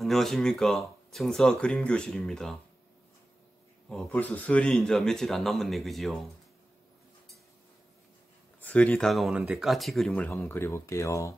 안녕하십니까. 청사 그림교실입니다. 어, 벌써 설이 이제 며칠 안 남았네 그지요? 설이 다가오는데 까치 그림을 한번 그려볼게요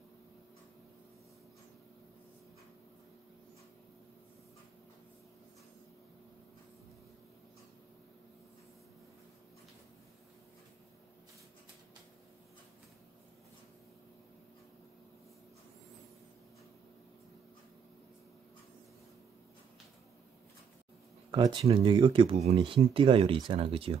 까치는 여기 어깨 부분에 흰 띠가 요리 있잖아 그죠?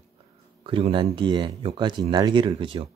그리고 난 뒤에 요까지 날개를 그죠?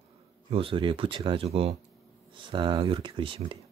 요 소리에 붙여 가지고 싹 이렇게 그리시면 돼요.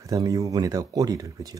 그 다음에 이 부분에다가 꼬리를 그죠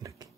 이렇게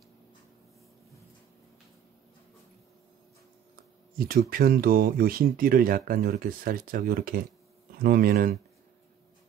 이쪽 편도 요 흰 띠를 약간 요렇게 살짝 요렇게 해놓으면은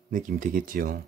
느낌 되겠죠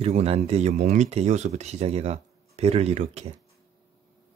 이러고 난 뒤에 목 밑에 여기서부터 시작해가 배를 이렇게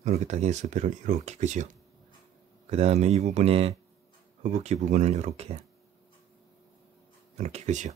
이렇게 딱 해서 배를 이렇게 그죠? 그 다음에 이 부분에 허벅지 부분을 이렇게 이렇게 그죠?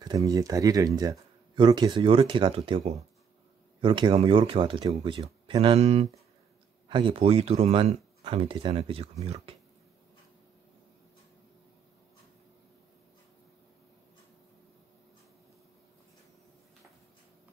그 다음에 이제 다리를 이제 요렇게 해서 요렇게 가도 되고 요렇게 가면 요렇게 와도 되고 그죠? 편안하게 보이도록만 하면 되잖아 그죠? 그럼 요렇게.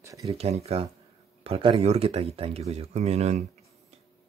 자 이렇게 하니까 발가락이 요렇게 딱 있다는 게 그죠? 그러면은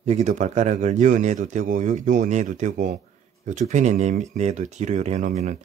여기도 발가락을 여내도 되고 요, 요 내도 되고 요쪽 편에 내, 내도 뒤로 요래 해놓으면은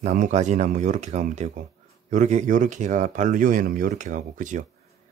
나무 가지나무 요렇게 가면 되고 요렇게 요렇게 가 발로 요 해 놓으면 요렇게 가고 그죠?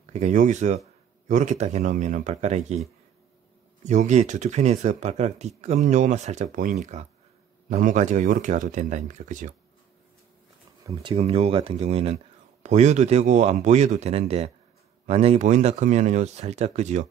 그러니까 여기서 요렇게 딱 해놓으면은 발가락이 여기에 저쪽 편에서 발가락 뒤끔 요거만 살짝 보이니까 나무 가지가 요렇게 가도 된다니까? 그죠? 그럼 지금 요 같은 경우에는 보여도 되고 안 보여도 되는데 만약에 보인다 그러면은 요 살짝 그죠?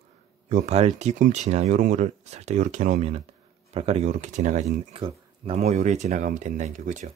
요발 뒤꿈치나 요런 거를 살짝 요렇게 놓으면은 발가락이 요렇게 지나가진 그 나무 요래 지나가면 된다는 게 그죠?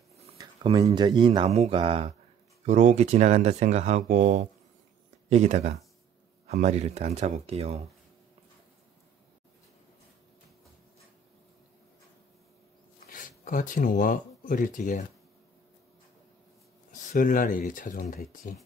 그러면 이제 이 나무가 요렇게 지나간다 생각하고 여기다가 한 마리를 더 앉혀 볼게요 까치노와 어릴 적에 설날에 이리 찾아온다 했지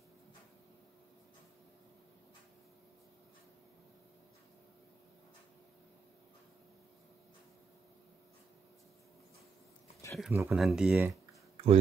자, 이렇게 놓고 난 뒤에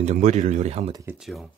이제 머리를 요리하면 되겠죠.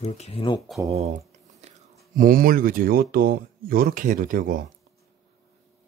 이렇게 해놓고 몸을 그죠 요것도 요렇게 해도 되고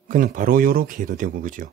그냥 바로 요렇게 해도 되고 그죠?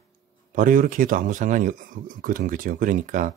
바로 요렇게 해도 아무 상관이 없거든 그죠? 그러니까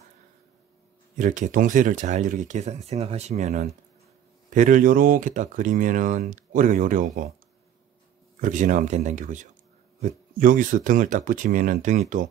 이렇게 동세를 잘 이렇게 계산 생각하시면은 배를 요렇게 딱 그리면은 꼬리가 요래 오고 이렇게 지나가면 된다는 게 그죠? 여기서 등을 딱 붙이면은 등이 또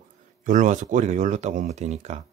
여기로 와서 꼬리가 여기로 딱 오면 되니까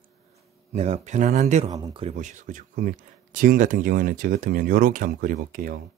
내가 편안한 대로 한번 그려 보시소 그죠? 그러면 지금 같은 경우에는 저 같으면 요렇게 한번 그려 볼게요.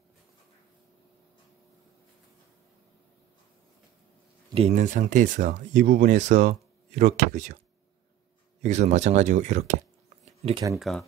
이렇게 있는 상태에서 이 부분에서 이렇게 그죠? 여기서 마찬가지로 이렇게. 이렇게 하니까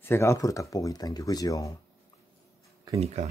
새가 앞으로 딱 보고 있다는 게 그죠? 그러니까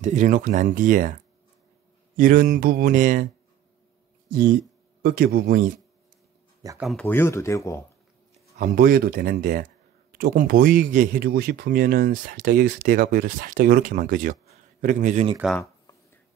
이제 이래 놓고 난 뒤에 이런 부분에 이 어깨 부분이 약간 보여도 되고 안 보여도 되는데 조금 보이게 해주고 싶으면은 살짝 여기서 대갖고 이렇게 살짝 이렇게만 그죠 이렇게 해주니까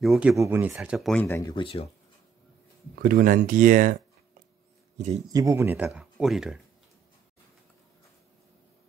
요게 부분이 살짝 보인다는 게 그죠? 그리고 난 뒤에 이제 이 부분에다가 꼬리를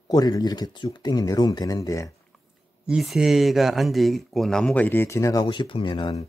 꼬리를 이렇게 쭉 당겨 내려오면 되는데 이 새가 앉아 있고 나무가 이래 지나가고 싶으면은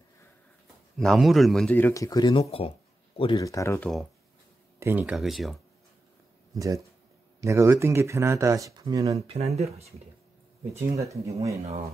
나무를 먼저 이렇게 그려 놓고 꼬리를 달아도 되니까 그죠? 이제 내가 어떤 게 편하다 싶으면은 편한 대로 하시면 돼요. 지금 같은 경우에는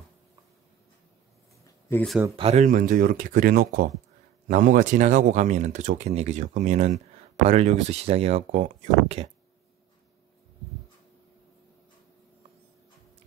여기서 발을 먼저 이렇게 그려 놓고 나무가 지나가고 가면은 더 좋겠네 그죠? 그러면은 발을 여기서 시작해 갖고 이렇게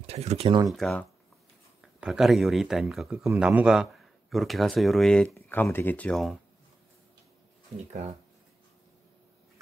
자 이렇게 놓으니까 발가락이 요래 있다 아닙니까? 그- 그럼 나무가 요렇게 가서 요래 가면 되겠죠. 그러니까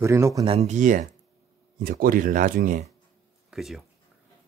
요래 놓고 난 뒤에 이제 꼬리를 나중에 그죠?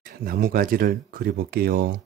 자, 나무 가지를 그려 볼게요.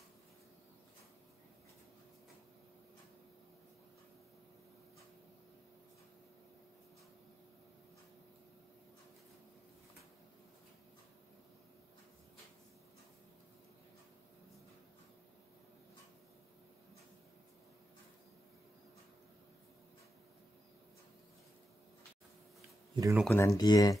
이래 놓고 난 뒤에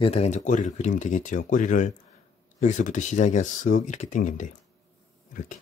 여기다가 이제 꼬리를 그리면 되겠죠. 꼬리를 여기서부터 시작해서 쓱 이렇게 당기면 돼요. 이렇게.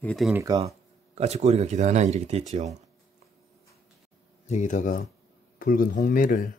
이렇게 당기니까 까치꼬리가 기다나 이렇게 됐죠. 여기다가 붉은 홍매를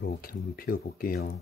이렇게 한번 피워 볼게요.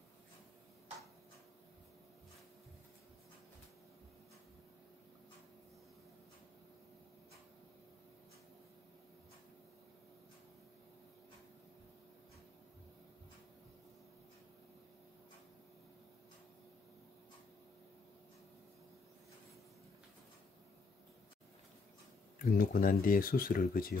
놓고 난 뒤에 수술을 그지요.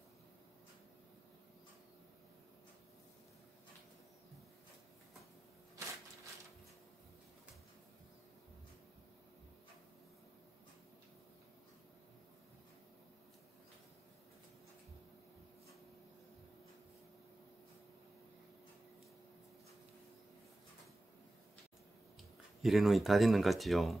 이래놓이 다 됐는 것 같지요?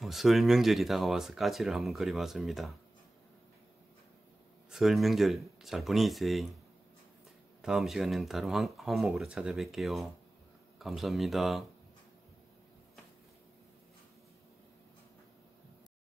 어, 설 명절이 다가와서 까치를 한번 그려봤습니다. 설 명절 잘 보내세요. 다음 시간에는 다른 황- 화목으로 찾아뵐게요. 감사합니다.